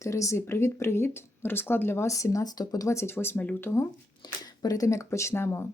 Терези, привіт-привіт! Розклад для вас з 17 по 28 лютого. Перед тим як почнемо,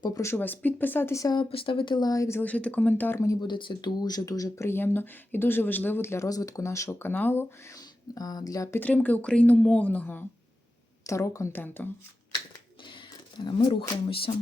попрошу вас підписатися, поставити лайк, залишити коментар. Мені буде це дуже-дуже приємно і дуже важливо для розвитку нашого каналу, для підтримки україномовного таро контенту. Ми рухаємося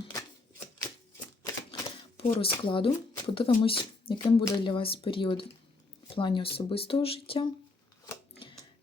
по розкладу. Подивимось, яким буде для вас період в плані особистого життя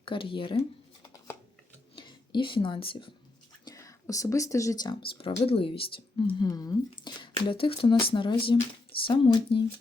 кар'єри і фінансів. Особисте життя, справедливість. Угу. Для тих, хто у нас наразі самотній.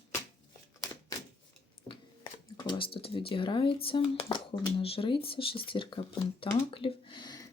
Як у вас тут відіграється? Верховна жриця, шестірка пентаклів,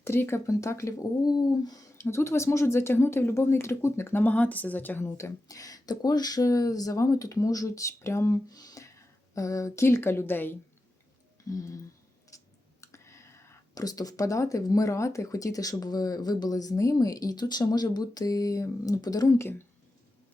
трійка пентаклів. У тут вас можуть затягнути в любовний трикутник, намагатися затягнути. Також е, за вами тут можуть прям е, кілька людей. Просто впадати, вмирати, хотіти, щоб ви, ви були з ними. І тут ще може бути ну, подарунки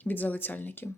від залицяльників.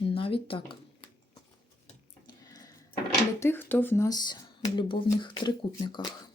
Навіть так. Для тих, хто в нас в любовних трикутниках.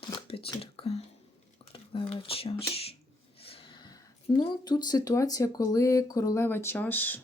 Так, п'ятірка, королева чаш. Ну, тут ситуація, коли королева чаш.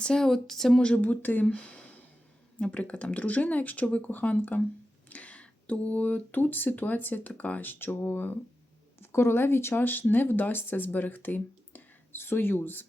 Це, от, це може бути, наприклад, там, дружина, якщо ви коханка, то тут ситуація така, що в королеві чаш не вдасться зберегти союз.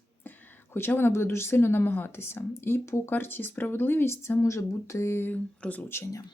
Хоча вона буде дуже сильно намагатися. І по карті справедливість це може бути розлучення.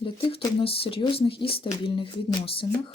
Для тих, хто в нас в серйозних і стабільних відносинах.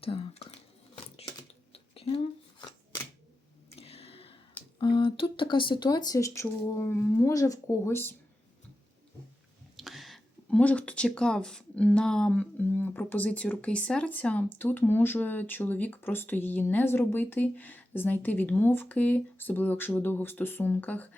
Так, що тут таке? А, Тут така ситуація, що може в когось, може хто чекав на пропозицію руки і серця, тут може чоловік просто її не зробити, знайти відмовки, особливо якщо ви довго в стосунках.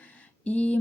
І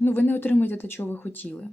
ну, ви не отримаєте те, чого ви хотіли,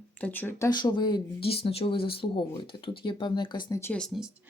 те, що, ви дійсно чого ви заслуговуєте. Тут є певна якась нечесність.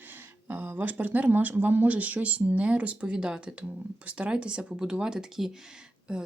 Ваш партнер вам може щось не розповідати, тому постарайтеся побудувати такі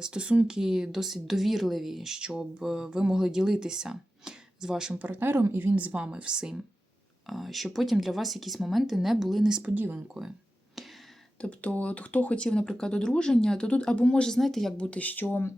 стосунки досить довірливі, щоб е, ви могли ділитися з вашим партнером і він з вами всім, щоб потім для вас якісь моменти не були несподіванкою. Тобто, хто хотів, наприклад, одруження, то тут або може, знаєте, як бути, що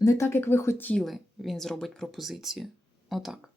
не так, як ви хотіли, він зробить пропозицію. Отак.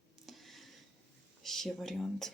Ще варіант.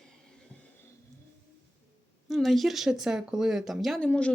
Ну, найгірше це коли там я не можу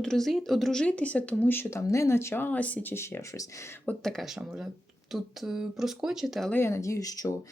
одружитися, тому що там не на часі чи ще щось. От таке ще може тут е, проскочити, але я надіюсь, що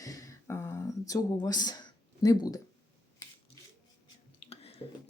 а, цього у вас не буде.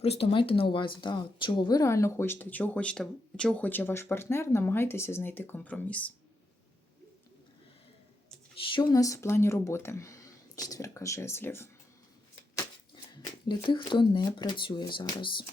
Просто майте на увазі, да, чого ви реально хочете, чого, хочете, чого хоче ваш партнер, намагайтеся знайти компроміс. Що в нас в плані роботи? Четвірка жезлів. Для тих, хто не працює зараз.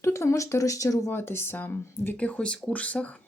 Тут ви можете розчаруватися в якихось курсах,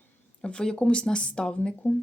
в якомусь наставнику,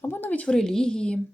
або навіть в релігії,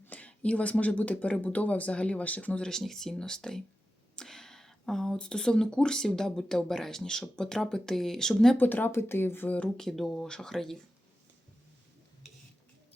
і у вас може бути перебудова взагалі ваших внутрішніх цінностей. А от стосовно курсів, да, будьте обережні, щоб потрапити, щоб не потрапити в руки до шахраїв.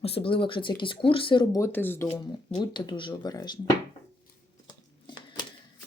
Особливо, якщо це якісь курси роботи з дому. Будьте дуже обережні.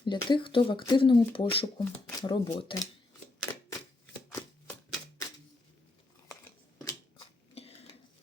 Для тих, хто в активному пошуку роботи.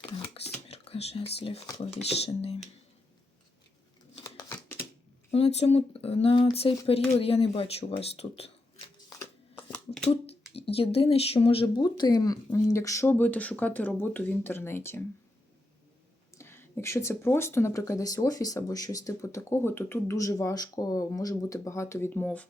Так, смірка жезлів повішений. Ну, на, цьому, на цей період я не бачу вас тут. Тут єдине, що може бути, якщо будете шукати роботу в інтернеті. Якщо це просто, наприклад, десь офіс або щось типу такого, то тут дуже важко, може бути багато відмов.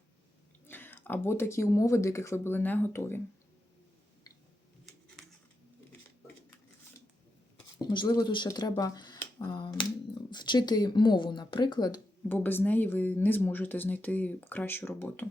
Або такі умови, до яких ви були не готові. Можливо, тут ще треба а, вчити мову, наприклад, бо без неї ви не зможете знайти кращу роботу.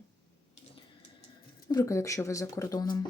Наприклад, якщо ви за кордоном.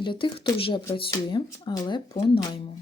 Для тих, хто вже працює, але по найму.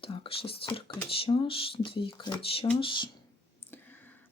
Так, шестірка чаш, двійка чаш,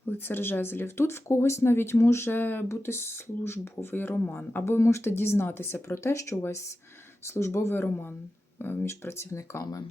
лицар жезлів. Тут в когось навіть може бути службовий роман. Або ви можете дізнатися про те, що у вас службовий роман е, між працівниками.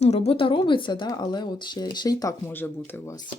Ну, робота робиться, да, але от ще, ще й так може бути у вас.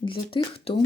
Для тих, хто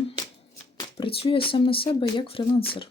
працює сам на себе як фрілансер.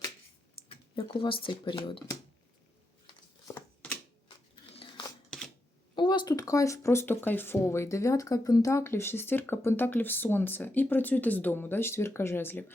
Як у вас цей період? У вас тут кайф просто кайфовий. Дев'ятка пентаклів, шестірка пентаклів сонце. І працюєте з дому, да? четвірка жезлів.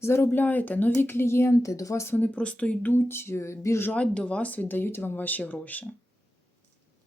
Заробляєте нові клієнти, до вас вони просто йдуть, е, біжать до вас, віддають вам ваші гроші.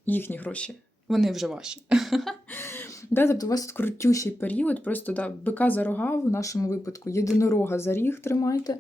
Їхні гроші. Вони вже ваші. Да, тобто у вас тут крутющий період, просто да, бика за рога, в нашому випадку, єдинорога за ріг тримайте,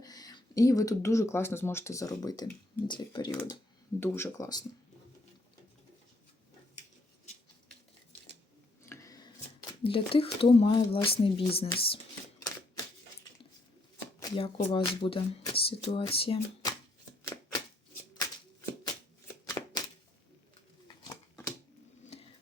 і ви тут дуже класно зможете заробити цей період. Дуже класно. Для тих, хто має власний бізнес. Як у вас буде ситуація?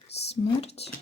Смерть,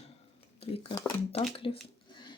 пентаклів,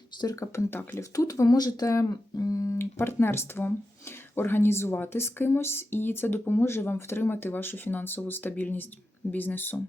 чотирка пентаклів. Тут ви можете партнерство організувати з кимось, і це допоможе вам втримати вашу фінансову стабільність бізнесу.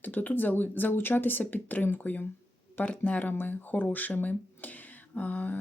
Тобто тут залучатися підтримкою, партнерами хорошими,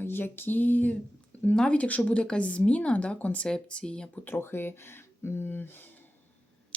які навіть якщо буде якась зміна да, концепції або трохи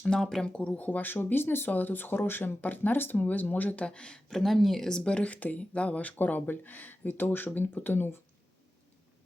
напрямку руху вашого бізнесу, але тут з хорошим партнерством ви зможете принаймні зберегти да, ваш корабль від того, щоб він потонув.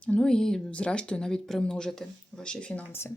Ну і, зрештою, навіть примножити ваші фінанси.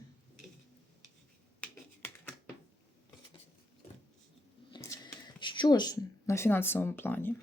Що ж на фінансовому плані?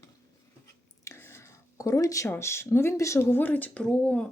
Король чаш. Ну, він більше говорить про,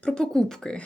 про покупки.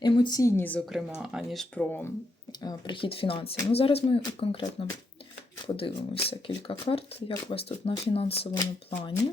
Емоційні, зокрема, аніж про прихід фінансів. Ну, зараз ми конкретно подивимося кілька карт, як у вас тут на фінансовому плані.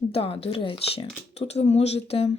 Да, до речі, тут ви можете.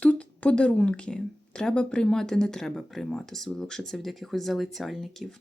Тут подарунки. Треба приймати, не треба приймати, особливо, якщо це від якихось залицяльників.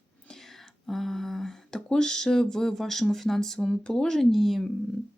Також в вашому фінансовому положенні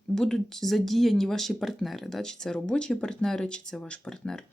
будуть задіяні ваші партнери, да? чи це робочі партнери, чи це ваш партнер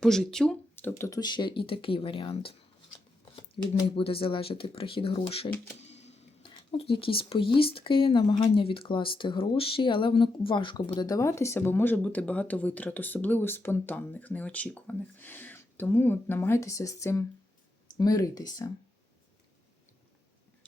по життю. Тобто тут ще і такий варіант. Від них буде залежати прихід грошей. Ну, Тут якісь поїздки, намагання відкласти гроші, але воно важко буде даватися, бо може бути багато витрат, особливо спонтанних, неочікуваних. Тому намагайтеся з цим миритися.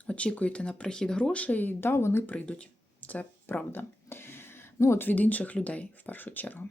Очікуйте на прихід грошей, да, вони прийдуть. Це правда. Ну, от від інших людей, в першу чергу.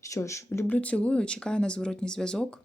Що ж, люблю, цілую, чекаю на зворотній зв'язок.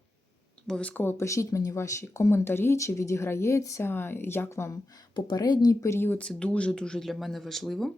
Обов'язково пишіть мені ваші коментарі, чи відіграється, як вам попередній період. Це дуже-дуже для мене важливо.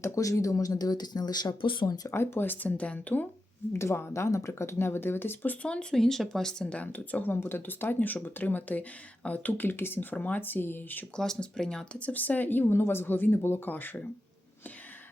Також відео можна дивитись не лише по сонцю, а й по асценденту. Два, да? наприклад, одне ви дивитесь по сонцю, інше по асценденту. Цього вам буде достатньо, щоб отримати а, ту кількість інформації, щоб класно сприйняти це все, і воно у вас в голові не було кашею.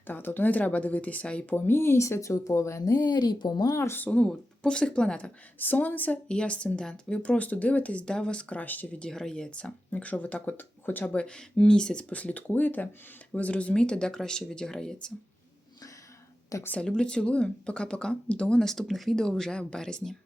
Так, тобто не треба дивитися і по місяцю, і по Венері, і по Марсу, ну, по всіх планетах. Сонце і асцендент. Ви просто дивитесь, де вас краще відіграється. Якщо ви так от хоча б місяць послідкуєте, ви зрозумієте, де краще відіграється. Так, все, люблю, цілую. Пока-пока. До наступних відео вже в березні.